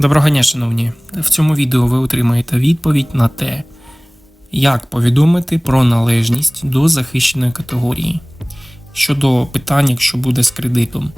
Доброго дня, шановні. В цьому відео ви отримаєте відповідь на те, як повідомити про належність до захищеної категорії щодо питань, якщо буде з кредитом.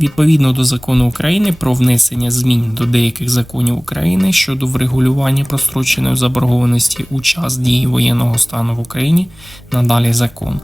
Відповідно до закону України про внесення змін до деяких законів України щодо врегулювання простроченої заборгованості у час дії воєнного стану в Україні, надалі закон.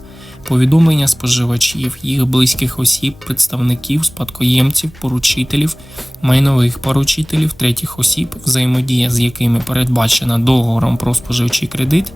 Повідомлення споживачів, їх близьких осіб, представників, спадкоємців, поручителів, майнових поручителів, третіх осіб, взаємодія з якими передбачена договором про споживчий кредит,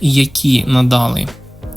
і які надали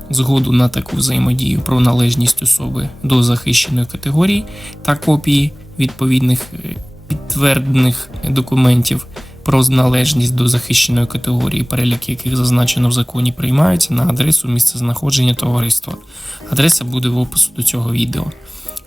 згоду на таку взаємодію про належність особи до захищеної категорії та копії відповідних е, підтверджених документів про належність до захищеної категорії, перелік яких зазначено в законі, приймаються на адресу місцезнаходження товариства. Адреса буде в опису до цього відео.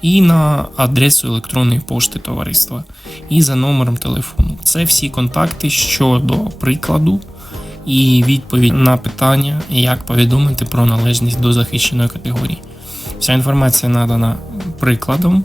І на адресу електронної пошти товариства, і за номером телефону. Це всі контакти щодо прикладу і відповідь на питання, як повідомити про належність до захищеної категорії. Вся інформація надана прикладом,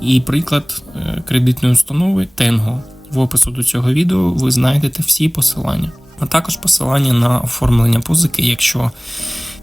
і приклад е, кредитної установи Тенго. В опису до цього відео ви знайдете всі посилання, а також посилання на оформлення позики, якщо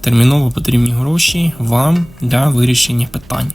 терміново потрібні гроші вам для вирішення питань.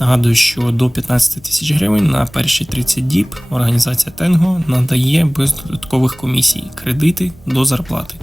Нагадую, що до 15 тисяч гривень на перші 30 діб організація Тенго надає без додаткових комісій кредити до зарплати,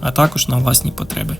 а також на власні потреби.